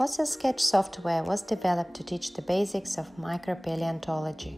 FossilSketch software was developed to teach the basics of micropaleontology.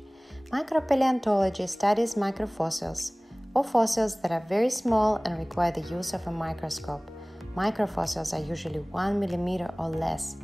Micropaleontology studies microfossils, or fossils that are very small and require the use of a microscope. Microfossils are usually 1 mm or less.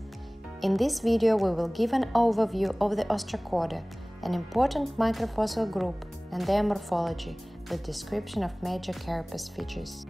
In this video, we will give an overview of the Ostracoda, an important microfossil group, and their morphology, with description of major carapace features.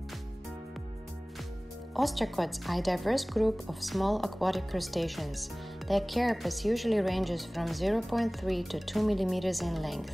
Ostracods are a diverse group of small aquatic crustaceans. Their carapace usually ranges from 0.3 to 2 mm in length.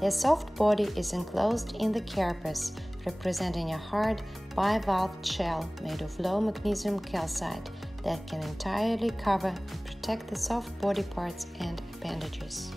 Their soft body is enclosed in the carapace, representing a hard, bivalved shell made of low magnesium calcite that can entirely cover and protect the soft body parts and appendages.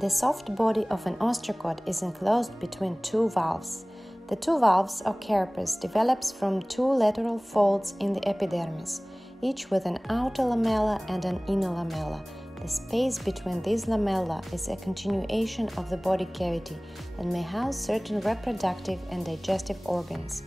The soft body of an ostracod is enclosed between two valves. The two valves or carapace develops from two lateral folds in the epidermis, each with an outer lamella and an inner lamella. The space between these lamella is a continuation of the body cavity and may house certain reproductive and digestive organs.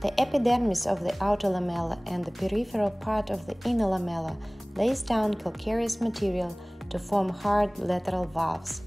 The epidermis of the outer lamella and the peripheral part of the inner lamella lays down calcareous material to form hard lateral valves.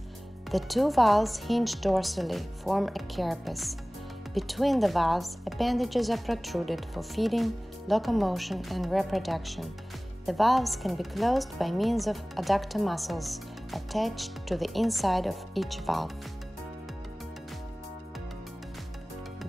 The two valves hinge dorsally, form a carapace. Between the valves, appendages are protruded for feeding, locomotion, and reproduction. The valves can be closed by means of adductor muscles attached to the inside of each valve.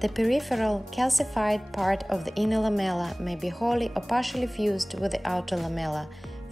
The peripheral calcified part of the inner lamella may be wholly or partially fused with the outer lamella,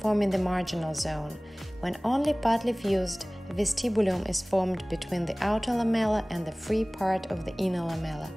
forming the marginal zone. When only partly fused, a vestibulum is formed between the outer lamella and the free part of the inner lamella.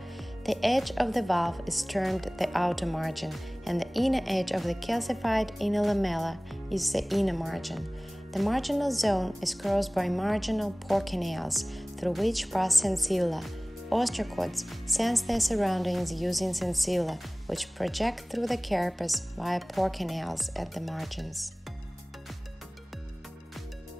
The edge of the valve is termed the outer margin, and the inner edge of the calcified inner lamella is the inner margin. The marginal zone is crossed by marginal pore canals through which pass sensilla. Ostracods sense their surroundings using sensilla, which project through the carapace via pore canals at the margins.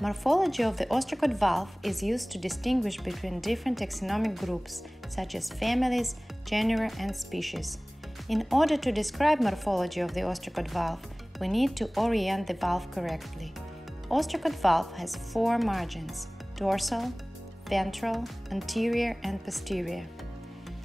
Morphology of the ostracod valve is used to distinguish between different taxonomic groups, such as families, genera, and species. In order to describe morphology of the ostracod valve, we need to orient the valve correctly. Ostracod valve has four margins dorsal, ventral, anterior, and posterior.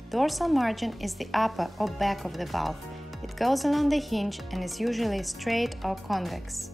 Dorsal margin is the upper or back of the valve. It goes along the hinge and is usually straight or convex.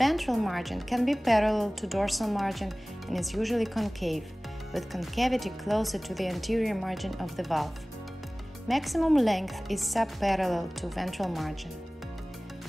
Ventral margin can be parallel to dorsal margin and is usually concave, with concavity closer to the anterior margin of the valve. Maximum length is subparallel to ventral margin.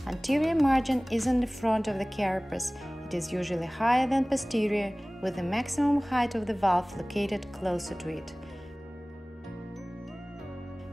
Anterior margin is in the front of the carapace. It is usually higher than posterior, with the maximum height of the valve located closer to it.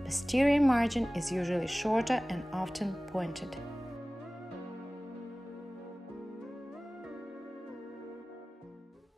Posterior margin is usually shorter and often pointed.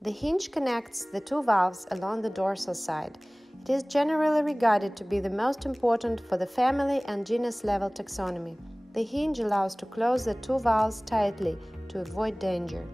The hinge connects the two valves along the dorsal side. It is generally regarded to be the most important for the family and genus level taxonomy. The hinge allows to close the two valves tightly to avoid danger.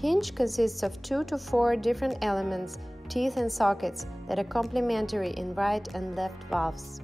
Hinge consists of two to four different elements, teeth and sockets that are complementary in right and left valves.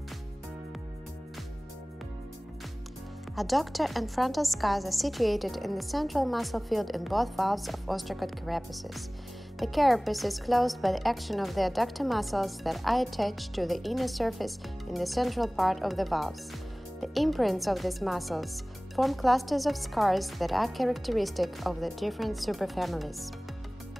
Adductor and frontal scars are situated in the central muscle field in both valves of ostracod carapaces. The carapace is closed by the action of the adductor muscles that are attached to the inner surface in the central part of the valves. The imprints of these muscles form clusters of scars that are characteristic of the different superfamilies.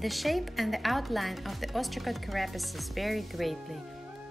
The shape and the outline of the ostracod carapaces vary greatly.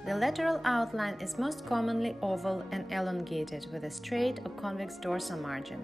The lateral outline is most commonly oval and elongated with a straight or convex dorsal margin.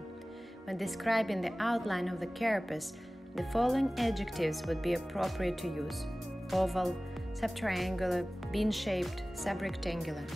When describing the outline of the carapace, the following adjectives would be appropriate to use oval, subtriangular, bean shaped, subrectangular.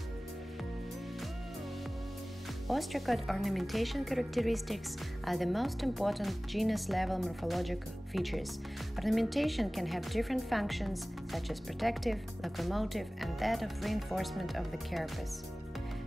Ostracod ornamentation characteristics are the most important genus level morphological features. Ornamentation can have different functions, such as protective, locomotive, and that of reinforcement of the carapace.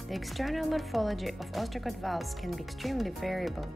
The external morphology of ostracod valves can be extremely variable.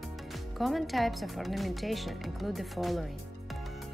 Common types of ornamentation include the following.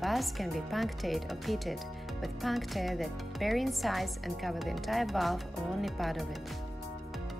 Valves can be punctate or pitted, with punctae that vary in size and cover the entire valve or only part of it.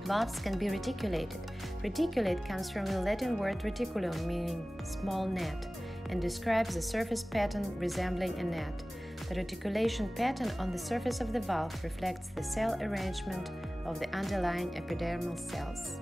Valves can be reticulated. Reticulate comes from the Latin word reticulum, meaning small net, and describes a surface pattern resembling a net. The reticulation pattern on the surface of the valve reflects the cell arrangement of the underlying epidermal cells.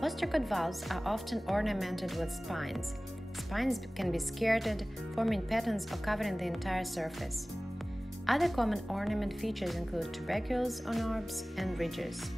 Ostracod valves are often ornamented with spines. Spines can be skirted, forming patterns or covering the entire surface. Other common ornament features include tubercles on orbs and ridges.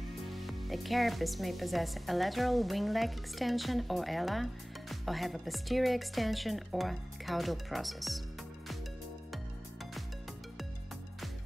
The carapace may possess a lateral wing-like extension or ala, or have a posterior extension or caudal process.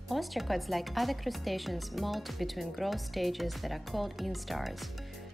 Ostracods, like other crustaceans, molt between growth stages that are called instars.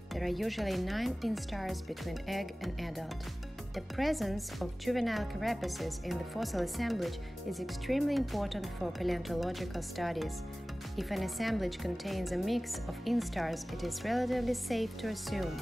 There are usually nine instars between egg and adult. The presence of juvenile carapaces in the fossil assemblage is extremely important for paleontological studies. If an assemblage contains a mix of instars, it is relatively safe to assume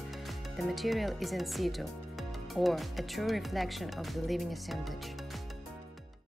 the material is in situ, or a true reflection of the living assemblage.